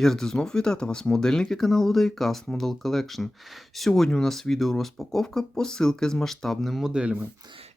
Я радий знов вітати вас, модельники каналу Diecast Model Collection. Сьогодні у нас відео розпаковка посилки з масштабними моделями.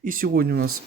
І сьогодні у нас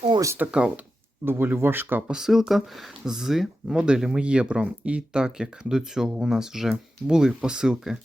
ось така от доволі важка посилка з моделями Євро. І так як до цього у нас вже були посилки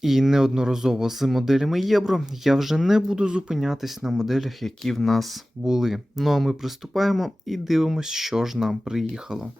і неодноразово з моделями Євро, я вже не буду зупинятись на моделях, які в нас були. Ну а ми приступаємо і дивимось, що ж нам приїхало.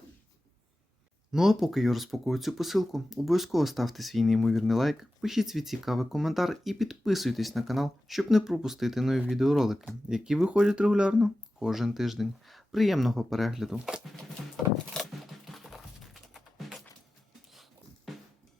Ну а поки я розпакую цю посилку, обов'язково ставте свій неймовірний лайк, пишіть свій цікавий коментар і підписуйтесь на канал, щоб не пропустити нові відеоролики, які виходять регулярно кожен тиждень. Приємного перегляду!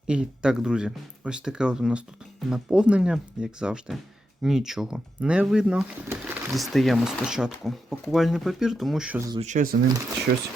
І так, друзі, ось таке от у нас тут наповнення, як завжди, нічого не видно. Дістаємо спочатку пакувальний папір, тому що зазвичай за ним щось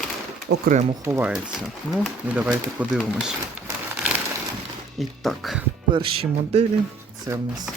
окремо ховається. Ну, і давайте подивимось. І так, перші моделі це в нас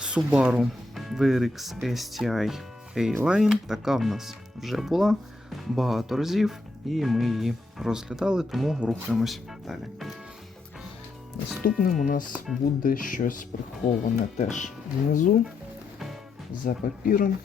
Subaru VRX STI A-Line. Така в нас вже була багато разів, і ми її розглядали, тому рухаємось далі. Наступним у нас буде щось приховане теж внизу за папіром.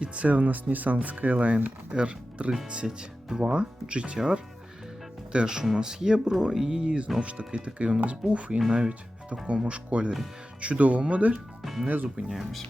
І це у нас Nissan Skyline R32 GTR. Теж у нас Євро, і знову ж таки такий у нас був, і навіть в такому ж кольорі. Чудова модель, не зупиняємось.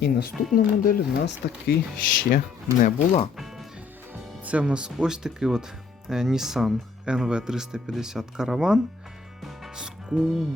І наступна модель в нас таки ще не була. Це в нас ось такий от е, Nissan NV350 Caravan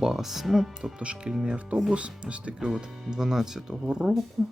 Bus, ну, тобто шкільний автобус, ось такий от 12-го року.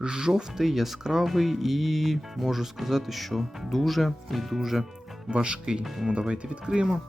Жовтий, яскравий і можу сказати, що дуже і дуже важкий. Тому давайте відкриємо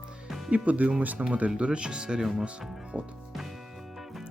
і подивимось на модель. До речі, серія у нас ход.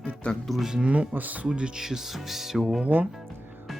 І так, друзі, ну а судячи з всього,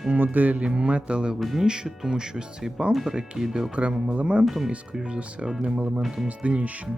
у моделі металеве дніще, тому що ось цей бампер, який йде окремим елементом, і, скоріш за все, одним елементом з дніщем,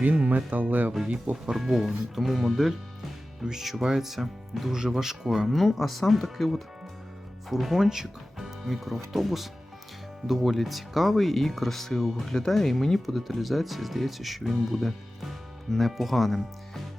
він металевий і пофарбований. Тому модель відчувається дуже важкою. Ну, а сам такий от фургончик, мікроавтобус, доволі цікавий і красиво виглядає, і мені по деталізації здається, що він буде непоганим.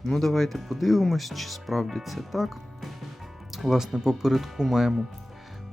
Ну, давайте подивимось, чи справді це так. Власне, попередку маємо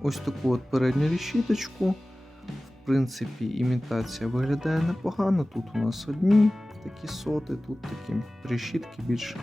ось таку от передню решіточку. В принципі, імітація виглядає непогано. Тут у нас одні такі соти, тут такі решітки більш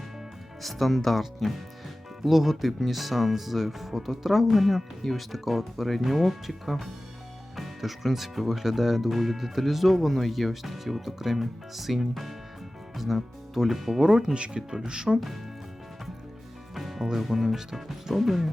стандартні. Логотип Nissan з фототравлення і ось така от передня оптика. Теж, в принципі, виглядає доволі деталізовано. Є ось такі от окремі сині, не знаю, то лі поворотнички, то лі що. Але вони ось так от зроблені.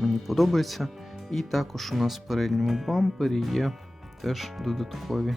Мені подобається. І також у нас в передньому бампері є теж додаткові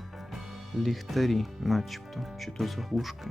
ліхтарі, начебто, чи то заглушки.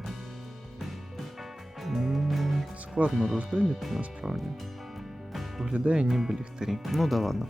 Складно розглядіти насправді. Виглядає ніби ліхтарі. Ну да ладно.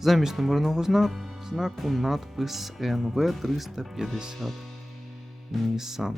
Замість номерного зна- знаку надпис NV350 Nissan.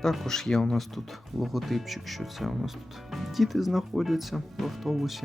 Також є у нас тут логотипчик, що це у нас тут діти знаходяться в автобусі.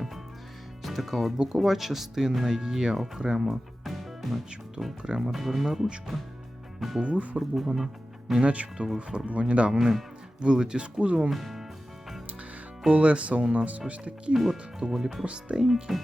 Ось така от бокова частина є окрема, начебто окрема дверна ручка, або вифарбована. Ні, начебто вифарбовані. Да, вони вилиті з кузовом. Колеса у нас ось такі от, доволі простенькі.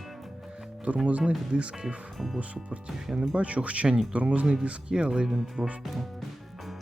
Тормозних дисків або супортів я не бачу. Хоча ні, тормозний диск є, але він просто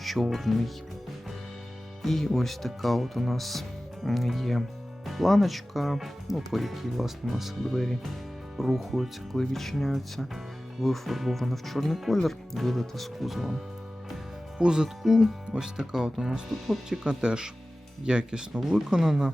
чорний. І ось така от у нас є планочка, ну, по якій власне у нас двері рухаються, коли відчиняються. Вифарбована в чорний колір, вилита з кузовом. По задку ось така от у нас тут оптика теж якісно виконана.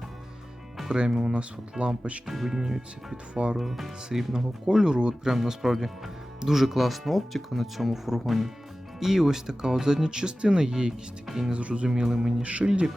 Окремі у нас от лампочки видніються під фарою срібного кольору. От прям насправді дуже класна оптика на цьому фургоні. І ось така от задня частина, є якийсь такий незрозумілий мені шильдик.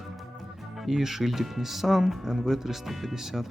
І шильдик Nissan NV350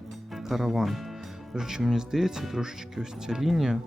Caravan. Речі, мені здається, трошечки ось ця лінія.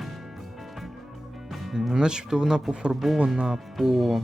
Начебто вона пофарбована по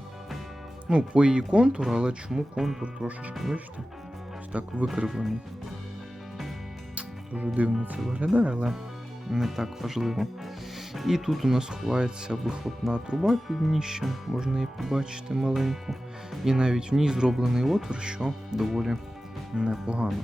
ну, по її контуру, але чому контур трошечки, бачите? Ось так викривлений. Дуже дивно це виглядає, але не так важливо. І тут у нас ховається вихлопна труба під дніщем, можна її побачити маленьку. І навіть в ній зроблений отвір, що доволі непогано.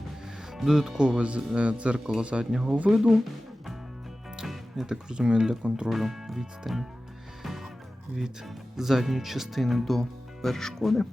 Додаткове е, дзеркало заднього виду. Я так розумію, для контролю відстані від задньої частини до перешкоди.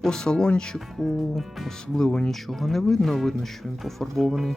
По салончику особливо нічого не видно. Видно, що він пофарбований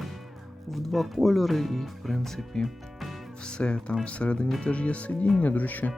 в два кольори, і, в принципі, все там всередині теж є сидіння. До речі,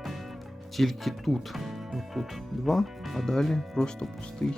тільки тут, отут два, а далі просто пустий.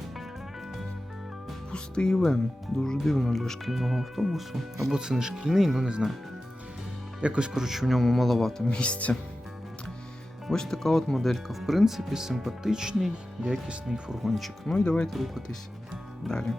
Пустий вен. Дуже дивно для шкільного автобусу. Або це не шкільний, ну не знаю. Якось, коротше, в ньому маловато місця. Ось така от моделька. В принципі, симпатичний, якісний фургончик. Ну і давайте рухатись далі.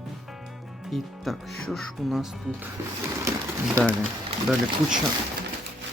І так, що ж у нас тут далі? Далі куча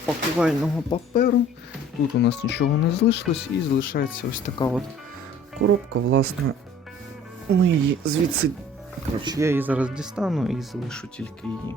пакувального паперу. Тут у нас нічого не залишилось і залишається ось така от коробка. Власне, ми її звідси. Коротше, я її зараз дістану і залишу тільки її.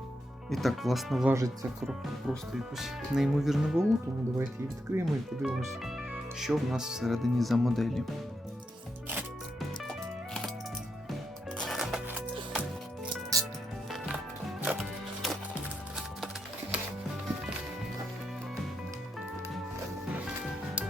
І так, власне, важить ця коробка просто якусь неймовірну вагу, тому давайте її відкриємо і подивимось, що в нас всередині за моделі.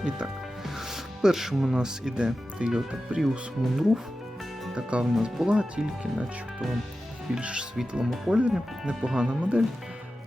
І так, першим у нас іде Toyota Prius Moonroof. Така в нас була, тільки начебто в більш світлому кольорі. Непогана модель.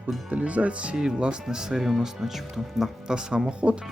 По деталізації, власне, серія у нас начебто да, та сама ход.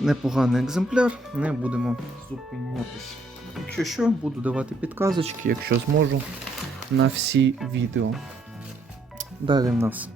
Непоганий екземпляр, не будемо зупинятись. Якщо що, буду давати підказочки, якщо зможу, на всі відео. Далі в нас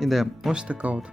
іде ось така от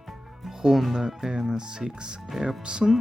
Honda NSX Epson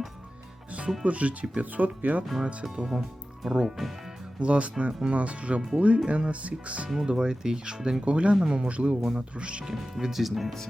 Super GT 515 року. Власне, у нас вже були NSX, ну давайте їх швиденько глянемо, можливо, вона трошечки відрізняється.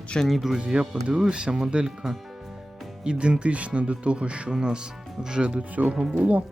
Хоча ні, друзі, я подивився, моделька ідентична до того, що у нас вже до цього було.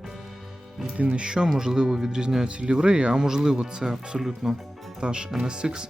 Єдине, що, можливо, відрізняються лівреї, а можливо, це абсолютно та ж NSX,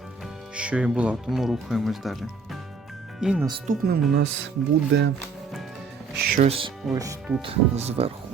що і була, тому рухаємось далі. І наступним у нас буде щось ось тут зверху.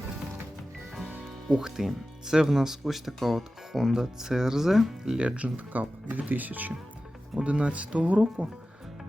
Ух ти! Це в нас ось така от Honda CRZ Legend Cup 2011 року.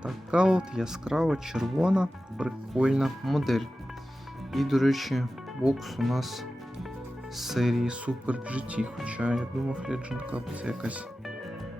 Така от яскрава червона прикольна модель. І, до речі, бокс у нас з серії Super GT. Хоча я думав, Legend Cup це якась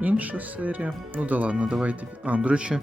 інша серія. Ну да ладно, давайте. А, до речі,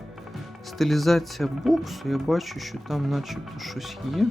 стилізація боксу, я бачу, що там начебто щось є.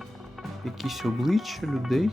Якісь обличчя людей.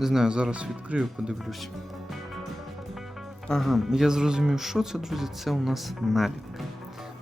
Не знаю, зараз відкрию, подивлюсь. Ага, я зрозумів, що це, друзі, це у нас наліпки.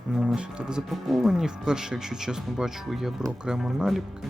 Вони у нас так запаковані. Вперше, якщо чесно бачу, є бро окремо наліпки.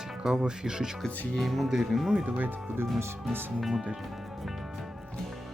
Цікава фішечка цієї моделі. Ну і давайте подивимось на саму модель.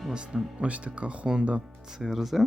Власне, ось така Honda CRZ.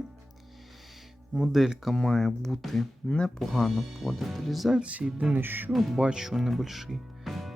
Моделька має бути непогана по деталізації. Єдине, що бачу небольший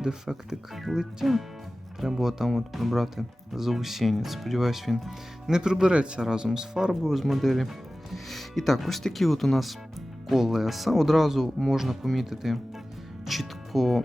дефектик лиття. Треба було там от прибрати заусінець. Сподіваюсь, він не прибереться разом з фарбою з моделі. І так, ось такі от у нас колеса. Одразу можна помітити чітко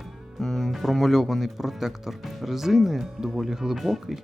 промальований протектор резини, доволі глибокий.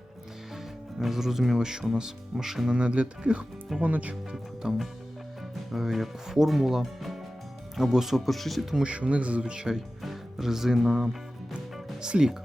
Е, Зрозуміло, що у нас машина не для таких гоночок, типу там е, як формула або Super тому що в них зазвичай резина слік.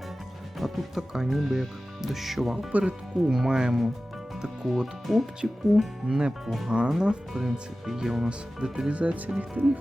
А тут така, ніби як дощова. Попередку маємо таку от оптику, непогана. В принципі, є у нас деталізація ліхтарів,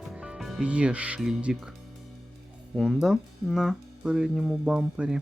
є шильдик Honda на передньому бампері.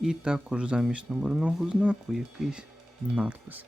І також замість номерного знаку якийсь надпис.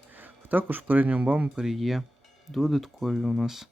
Також в передньому бампері є додаткові у нас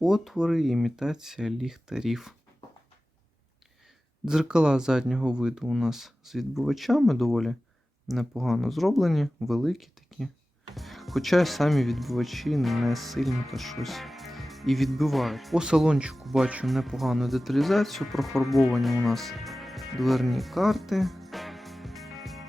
отвори, імітація ліхтарів. Дзеркала заднього виду у нас з відбивачами доволі непогано зроблені, великі такі. Хоча самі відбивачі не сильно та щось і відбивають. По салончику бачу непогану деталізацію, профарбовані у нас дверні карти,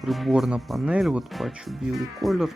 приборна панель, от бачу білий кольор.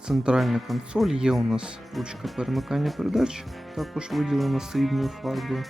Центральна консоль, є у нас ручка перемикання передач також виділено срібною фарбою,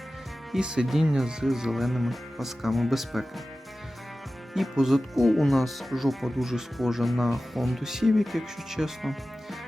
і сидіння з зеленими пасками безпеки. І по у нас жопа дуже схожа на Honda Civic, якщо чесно.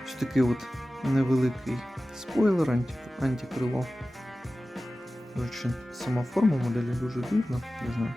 Ось такий от невеликий спойлер, анті, антикрило. Речі, сама форма моделі дуже дивна, не знаю.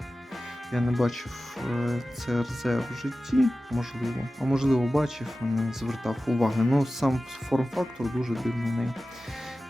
Я не бачив е, CRZ в житті, можливо, а можливо бачив, не звертав уваги. Ну сам форм-фактор дуже дивний.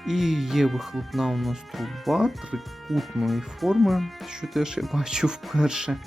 І є вихлопна у нас труба трикутної форми, що теж я бачу вперше,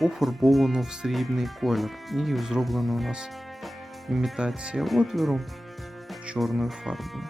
пофарбовано в срібний колір. І зроблена у нас імітація отвіру чорною фарбою.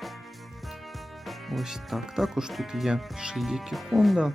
Ось так. Також тут є шильдики Honda,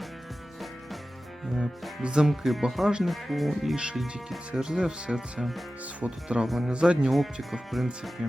е, замки багажнику і шильдики CRZ, все це з фототравлення. Задня оптика, в принципі.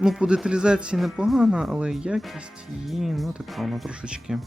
Ну, по деталізації непогана, але якість її, ну така вона трошечки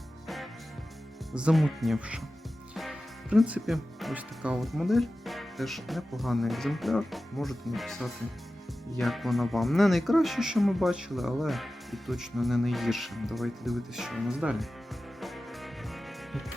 замутнівша. В принципі, ось така от модель, теж непоганий екземпляр. Можете написати, як вона вам. Не найкраще, що ми бачили, але і точно не найгірше. Давайте дивитися, що у нас далі.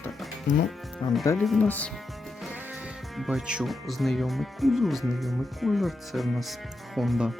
Так, ну, а далі в нас бачу знайомий кузов, знайомий колір. Це в нас Honda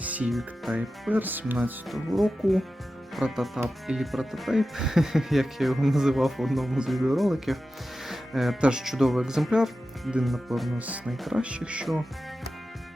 Civic Type R 17-го року. Прототап или прототайп, як я його називав в одному з відеороликів. Е, Теж чудовий екземпляр, один, напевно, з найкращих, що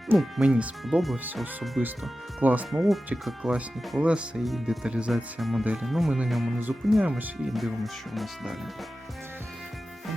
ну, мені сподобався особисто. Класна оптика, класні колеса і деталізація моделі. Ну, ми на ньому не зупиняємось і дивимося, що у нас далі.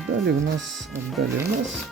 Далі в нас, далі в нас.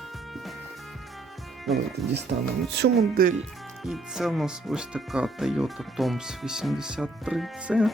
Давайте дістанемо цю модель. І це у нас ось така Toyota Toms 83C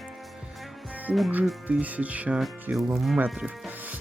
Fuji 1000 кілометрів.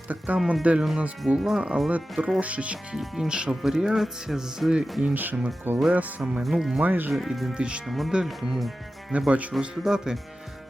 Така модель у нас була, але трошечки інша варіація з іншими колесами. Ну, майже ідентична модель, тому не бачу розглядати.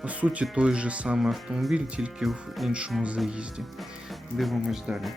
По суті, той же самий автомобіль, тільки в іншому заїзді. Дивимось далі.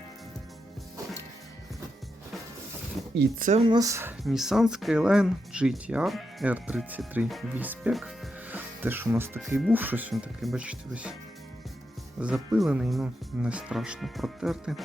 І це у нас Nissan Skyline GTR R33 V-Spec. Теж у нас такий був, щось він такий, бачите, весь запилений, ну не страшно протерти.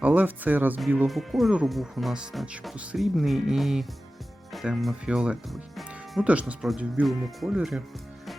Але в цей раз білого кольору був у нас начебто срібний і темно-фіолетовий. Ну теж насправді в білому кольорі.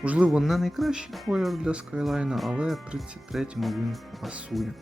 Можливо, не найкращий колір для Skyline, але 33-му він пасує.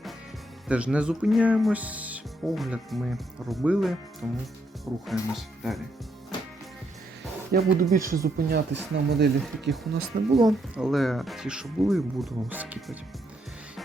Теж не зупиняємось, огляд ми робили, тому рухаємось далі. Я буду більше зупинятись на моделях, яких у нас не було, але ті, що були, буду скіпати.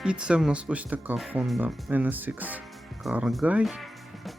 І це в нас ось така Honda NSX Car.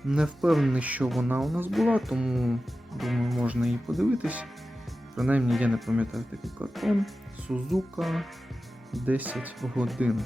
Не впевнений, що вона у нас була, тому думаю, можна її подивитись. Принаймні я не пам'ятаю такий картон. Suzuka 10 годин.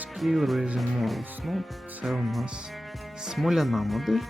Scale Racing Models. Ну, це у нас смоляна модель.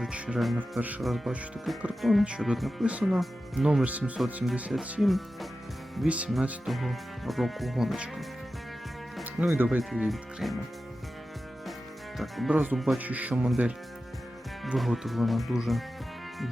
Речі, реально перший раз бачу такий картон, що тут написано. Номер 777 18-го року гоночка. Ну і давайте її відкриємо. Так, одразу бачу, що модель виготовлена дуже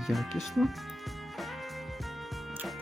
якісно.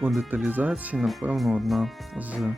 По деталізації, напевно, одна з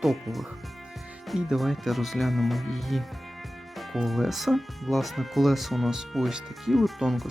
топових. І давайте розглянемо її колеса. Власне, колеса у нас ось такі от тонко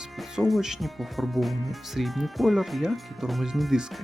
пофарбовані в срібний колір, як і тормозні диски.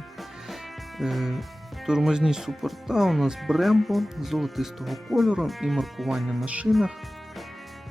Тормозні супорта у нас Brembo золотистого кольору і маркування на шинах.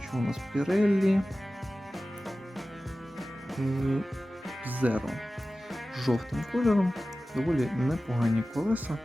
Що у нас Pirelli е, Zero жовтим кольором. Доволі непогані колеса.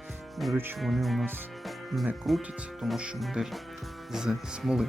До речі, вони у нас не крутяться, тому що модель з смоли.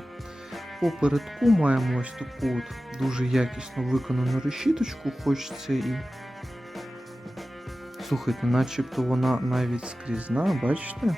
Попередку маємо ось таку от дуже якісно виконану решіточку, хоч це і. Слухайте, начебто вона навіть скрізна, бачите?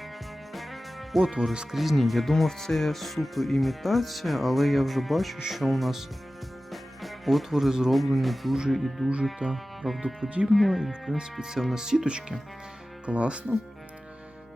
Отвори скрізні. Я думав, це суто імітація, але я вже бачу, що у нас отвори зроблені дуже і дуже та правдоподібно. І, в принципі, це в нас сіточки. Класно.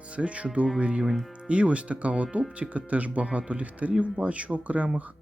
Це чудовий рівень. І ось така от оптика, теж багато ліхтарів бачу окремих.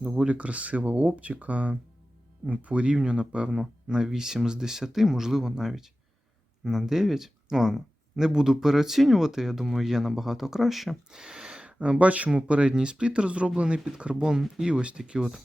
Доволі красива оптика. По рівню, напевно, на 8 з 10, можливо, навіть на 9. Ну ладно, Не буду переоцінювати, я думаю, є набагато краще. Е, Бачимо передній сплітер зроблений під карбон, і ось такі от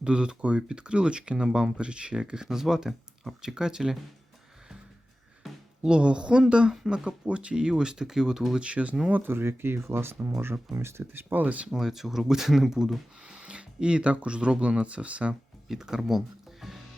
додаткові підкрилочки на бампері, чи як їх назвати, обтікателі. Лого Honda на капоті, і ось такий от величезний отвір, в який, власне, може поміститись палець, але я цього робити не буду. І також зроблено це все під карбон.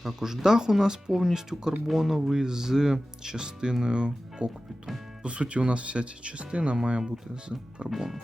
Також дах у нас повністю карбоновий з частиною кокпіту. По суті, у нас вся ця частина має бути з карбону.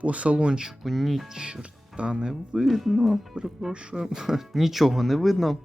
По салончику ні черта не видно, перепрошую. Нічого не видно.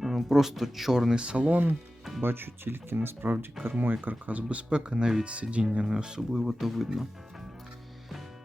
Е, Просто чорний салон. Бачу тільки насправді кермо і каркас безпеки, навіть сидіння не особливо то видно.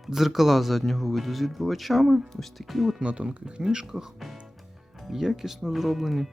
Дзеркала заднього виду з відбивачами, ось такі от на тонких ніжках, якісно зроблені.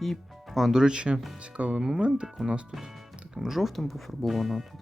І, а, до речі, цікавий моментик. У нас тут таким жовтим пофарбовано, а тут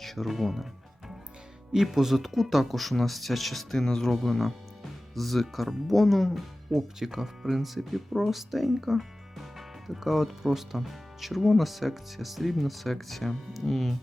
червоним. І по задку також у нас ця частина зроблена з карбону. Оптика, в принципі, простенька. Така от просто червона секція, срібна секція і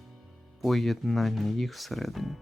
поєднання їх всередині.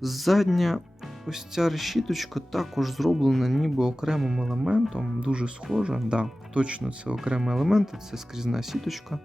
Задня ось ця решіточка також зроблена ніби окремим елементом, дуже схожа. Да, точно це окремий елемент, це скрізна сіточка.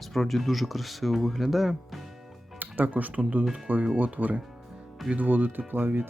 Справді дуже красиво виглядає. Також тут додаткові отвори відводу тепла від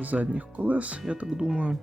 задніх колес, я так думаю.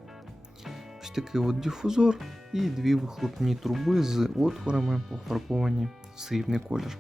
Ось такий от дифузор і дві вихлопні труби з отворами пофарбовані срібний колір.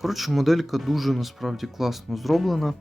Коротше, моделька дуже насправді класно зроблена.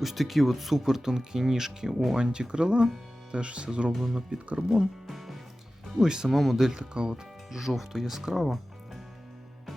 Ось такі от супер тонкі ніжки у антикрила. Теж все зроблено під карбон. Ну і сама модель така от жовто-яскрава.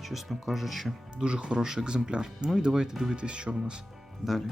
Чесно кажучи, дуже хороший екземпляр. Ну і давайте дивитись, що в нас далі.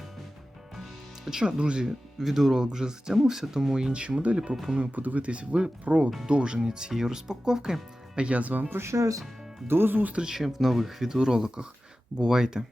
Хоча, друзі, відеоролик вже затягнувся, тому інші моделі пропоную подивитись в продовженні цієї розпаковки. А я з вами прощаюсь. До зустрічі в нових відеороликах. Бувайте!